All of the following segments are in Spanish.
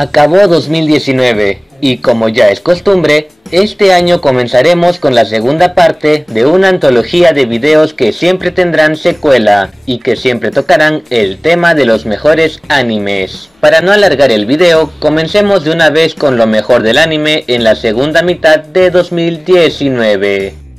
Acabó 2019 y como ya es costumbre, este año comenzaremos con la segunda parte de una antología de videos que siempre tendrán secuela y que siempre tocarán el tema de los mejores animes. Para no alargar el video, comencemos de una vez con lo mejor del anime en la segunda mitad de 2019.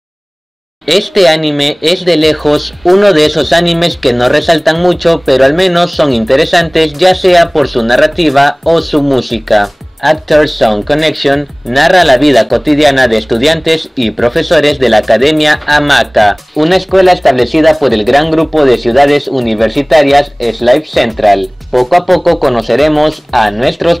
Este anime es de lejos uno de esos animes que no resaltan mucho pero al menos son interesantes ya sea por su narrativa o su música. Actor Sound Connection narra la vida cotidiana de estudiantes y profesores de la Academia Amaka, una escuela establecida por el gran grupo de ciudades universitarias Slive Central. Poco a poco conoceremos a nuestros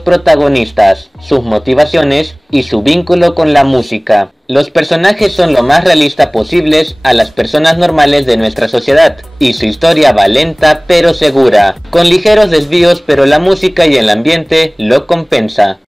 protagonistas, sus motivaciones y su vínculo con la música. Los personajes son lo más realistas posibles a las personas normales de nuestra sociedad, y su historia va lenta pero segura, con ligeros desvíos pero la música y el ambiente lo compensa.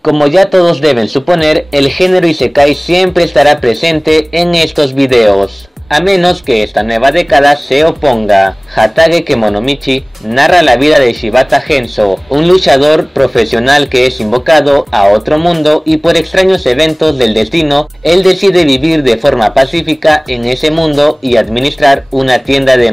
Como ya todos deben suponer, el género Isekai siempre estará presente en estos videos, a menos que esta nueva década se oponga. Hatage Kemonomichi narra la vida de Shibata Genso, un luchador profesional que es invocado a otro mundo y por extraños eventos del destino, él decide vivir de forma pacífica en ese mundo y administrar una tienda de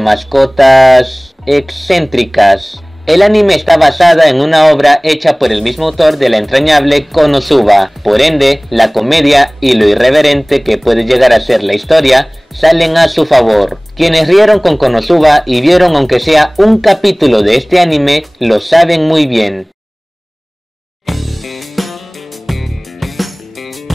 mascotas excéntricas. El anime está basada en una obra hecha por el mismo autor de la entrañable Konosuba, por ende, la comedia y lo irreverente que puede llegar a ser la historia salen a su favor. Quienes rieron con Konosuba y vieron aunque sea un capítulo de este anime, lo saben muy bien.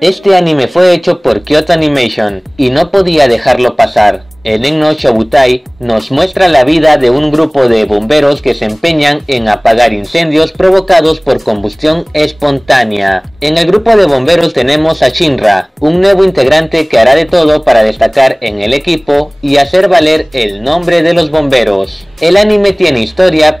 Este anime fue hecho por Kyoto Animation y no podía dejarlo pasar. El Enno Shobutai nos muestra la vida de un grupo de bomberos que se empeñan en apagar incendios provocados por combustión espontánea. En el grupo de bomberos tenemos a Shinra, un nuevo integrante que hará de todo para destacar en el equipo y hacer valer el nombre de los bomberos. El anime tiene historia,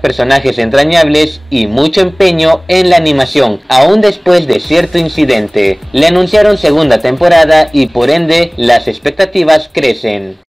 personajes entrañables y mucho empeño en la animación, aún después de cierto incidente. Le anunciaron segunda temporada y por ende las expectativas crecen.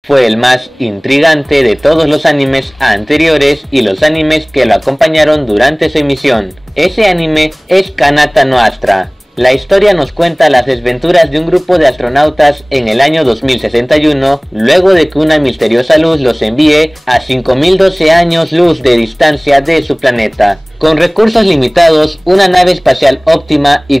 Fue el más intrigante de todos los animes anteriores y los animes que lo acompañaron durante su emisión. Ese anime es Kanata no Astra. La historia nos cuenta las desventuras de un grupo de astronautas en el año 2061, luego de que una misteriosa luz los envíe a 5012 años luz de distancia de su planeta. Con recursos limitados, una nave espacial óptima y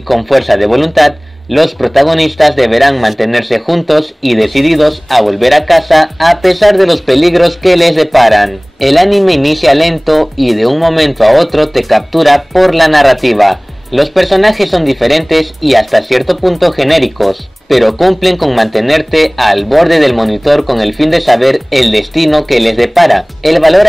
con fuerza de voluntad, los protagonistas deberán mantenerse juntos y decididos a volver a casa a pesar de los peligros que les deparan. El anime inicia lento y de un momento a otro te captura por la narrativa. Los personajes son diferentes y hasta cierto punto genéricos, pero cumplen con mantenerte al borde del monitor con el fin de saber el destino que les depara. El valor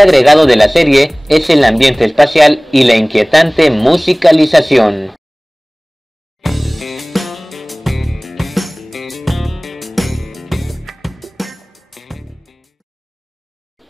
agregado de la serie es el ambiente espacial y la inquietante musicalización.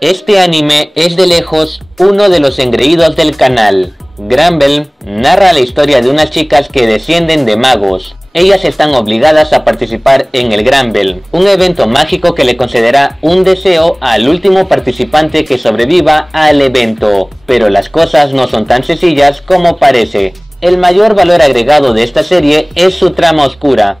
Este anime es de lejos uno de los engreídos del canal. Granbel narra la historia de unas chicas que descienden de magos. Ellas están obligadas a participar en el Granbel, un evento mágico que le concederá un deseo al último participante que sobreviva al evento. Pero las cosas no son tan sencillas como parece. El mayor valor agregado de esta serie es su trama oscura.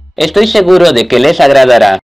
Estoy seguro de que les agradará.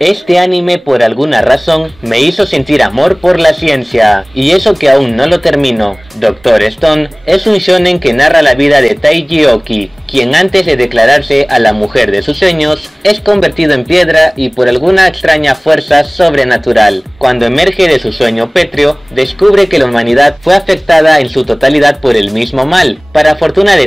Este anime por alguna razón me hizo sentir amor por la ciencia, y eso que aún no lo termino. Doctor Stone es un shonen que narra la vida de Taiji Oki, quien antes de declararse a la mujer de sus sueños, es convertido en piedra y por alguna extraña fuerza sobrenatural. Cuando emerge de su sueño pétreo, descubre que la humanidad fue afectada en su totalidad por el mismo mal. Para fortuna de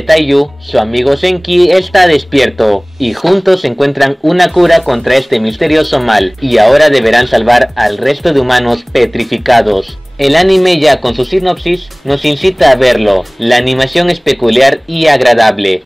Taiyu, su amigo Senki está despierto, y juntos encuentran una cura contra este misterioso mal, y ahora deberán salvar al resto de humanos petrificados. El anime ya con su sinopsis nos incita a verlo, la animación es peculiar y agradable,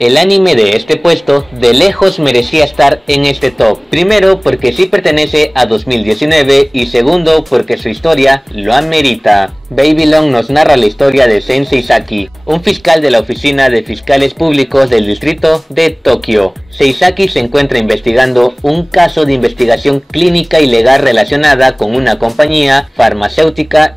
El anime de este puesto de lejos merecía estar en este top. Primero porque sí pertenece a 2019 y segundo porque su historia lo amerita. Babylon nos narra la historia de Sensei Saki, un fiscal de la Oficina de Fiscales Públicos del Distrito de Tokio. Seisaki se encuentra investigando un caso de investigación clínica y legal relacionada con una compañía farmacéutica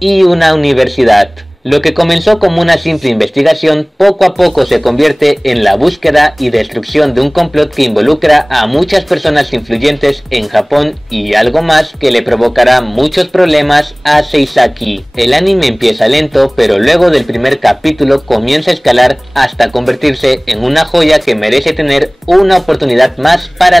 y una universidad. Lo que comenzó como una simple investigación poco a poco se convierte en la búsqueda y destrucción de un complot que involucra a muchas personas influyentes en Japón y algo más que le provocará muchos problemas a Seisaki. El anime empieza lento pero luego del primer capítulo comienza a escalar hasta convertirse en una joya que merece tener una oportunidad más para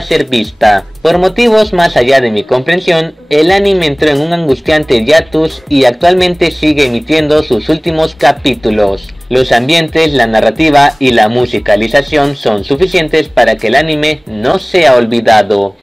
ser vista. Por motivos más allá de mi comprensión, el anime entró en un angustiante hiatus y actualmente sigue emitiendo sus últimos capítulos. Los ambientes, la narrativa y la musicalización son suficientes para que el anime no sea olvidado.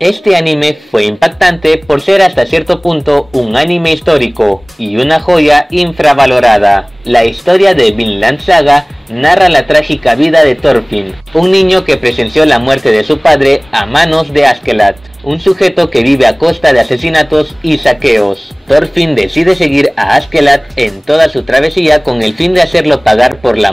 Este anime fue impactante por ser hasta cierto punto un anime histórico y una joya infravalorada. La historia de Vinland Saga narra la trágica vida de Thorfinn, un niño que presenció la muerte de su padre a manos de Askelat, un sujeto que vive a costa de asesinatos y saqueos. Thorfinn decide seguir a Askelat en toda su travesía con el fin de hacerlo pagar por la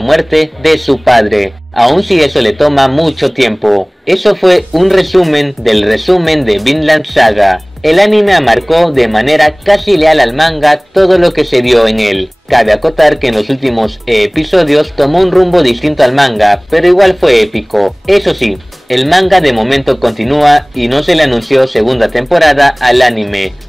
muerte de su padre, aun si eso le toma mucho tiempo. Eso fue un resumen del resumen de Vinland Saga. El anime marcó de manera casi leal al manga todo lo que se vio en él. Cabe acotar que en los últimos episodios tomó un rumbo distinto al manga, pero igual fue épico. Eso sí, el manga de momento continúa y no se le anunció segunda temporada al anime.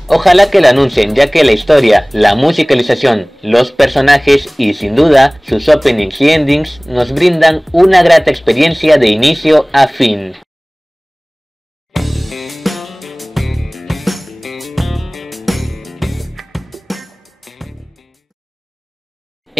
Ojalá que la anuncien ya que la historia, la musicalización, los personajes y sin duda sus openings y endings nos brindan una grata experiencia de inicio a fin.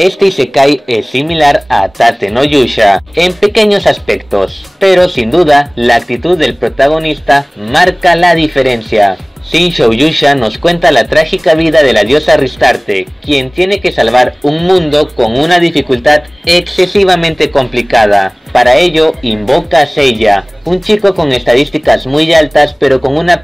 Este Isekai es similar a Tate no Yusha en pequeños aspectos, pero sin duda la actitud del protagonista marca la diferencia. Shinsho Yusha nos cuenta la trágica vida de la diosa Ristarte, quien tiene que salvar un mundo con una dificultad excesivamente complicada. Para ello invoca a Seiya, un chico con estadísticas muy altas pero con una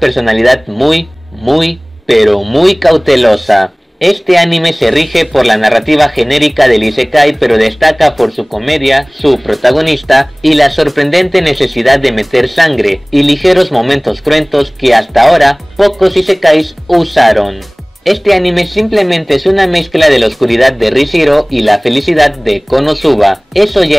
personalidad muy, muy, pero muy cautelosa. Este anime se rige por la narrativa genérica del Isekai pero destaca por su comedia, su protagonista y la sorprendente necesidad de meter sangre y ligeros momentos cruentos que hasta ahora pocos Isekais usaron. Este anime simplemente es una mezcla de la oscuridad de Rishiro y la felicidad de Konosuba, eso ya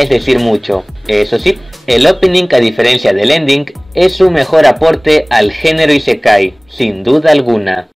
es decir mucho. Eso sí, el opening a diferencia del ending es su mejor aporte al género Isekai, sin duda alguna.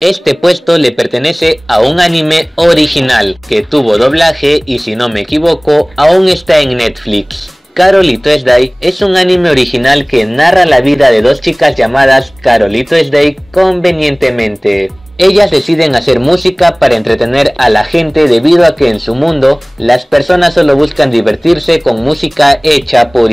Este puesto le pertenece a un anime original que tuvo doblaje y si no me equivoco aún está en Netflix. Carol Tuesday es un anime original que narra la vida de dos chicas llamadas Carol y Tuesday convenientemente. Ellas deciden hacer música para entretener a la gente debido a que en su mundo las personas solo buscan divertirse con música hecha por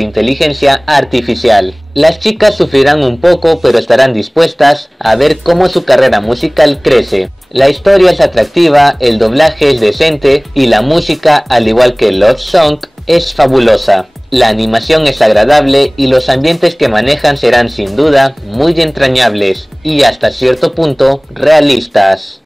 inteligencia artificial. Las chicas sufrirán un poco pero estarán dispuestas a ver cómo su carrera musical crece. La historia es atractiva, el doblaje es decente y la música, al igual que Love Song, es fabulosa. La animación es agradable y los ambientes que manejan serán sin duda muy entrañables y hasta cierto punto realistas.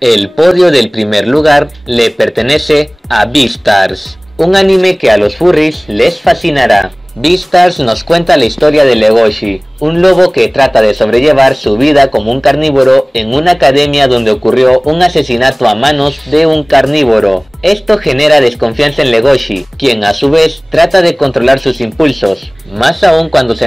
El podio del primer lugar le pertenece a Beastars, un anime que a los furries les fascinará. Beastars nos cuenta la historia de Legoshi, un lobo que trata de sobrellevar su vida como un carnívoro en una academia donde ocurrió un asesinato a manos de un carnívoro. Esto genera desconfianza en Legoshi, quien a su vez trata de controlar sus impulsos, más aún cuando se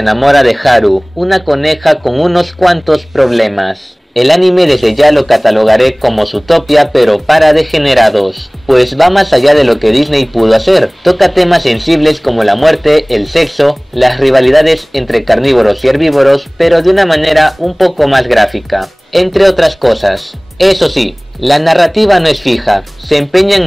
enamora de Haru, una coneja con unos cuantos problemas. El anime desde ya lo catalogaré como Zootopia pero para degenerados, pues va más allá de lo que Disney pudo hacer. Toca temas sensibles como la muerte, el sexo, las rivalidades entre carnívoros y herbívoros, pero de una manera un poco más gráfica, entre otras cosas. Eso sí, la narrativa no es fija, se empeña en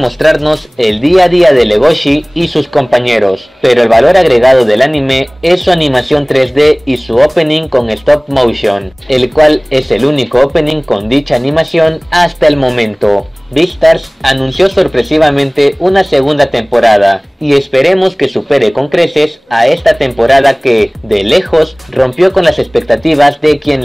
mostrarnos el día a día de Legoshi y sus compañeros, pero el valor agregado del anime es su animación 3D y su opening con stop motion, el cual es el único opening con dicha animación hasta el momento. Beastars anunció sorpresivamente una segunda temporada y esperemos que supere con creces a esta temporada que, de lejos, rompió con las expectativas de quien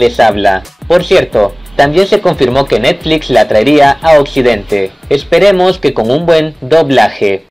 les habla. Por cierto, también se confirmó que Netflix la traería a Occidente. Esperemos que con un buen doblaje.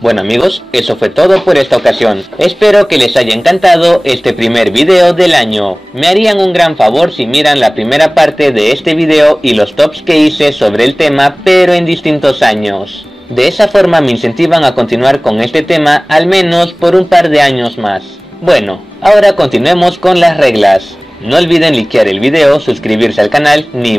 Bueno amigos, eso fue todo por esta ocasión. Espero que les haya encantado este primer video del año. Me harían un gran favor si miran la primera parte de este video y los tops que hice sobre el tema pero en distintos años. De esa forma me incentivan a continuar con este tema al menos por un par de años más. Bueno, ahora continuemos con las reglas. No olviden likear el video, suscribirse al canal, ni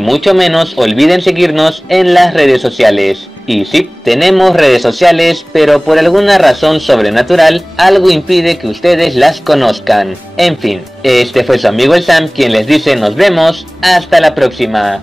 mucho menos olviden seguirnos en las redes sociales. Y sí, tenemos redes sociales, pero por alguna razón sobrenatural, algo impide que ustedes las conozcan. En fin, este fue su amigo el Sam quien les dice nos vemos, hasta la próxima.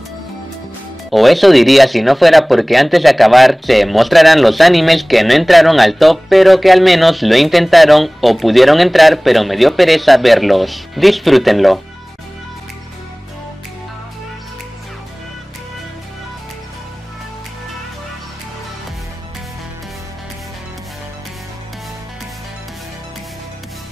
O eso diría si no fuera porque antes de acabar se mostrarán los animes que no entraron al top pero que al menos lo intentaron o pudieron entrar pero me dio pereza verlos. Disfrútenlo.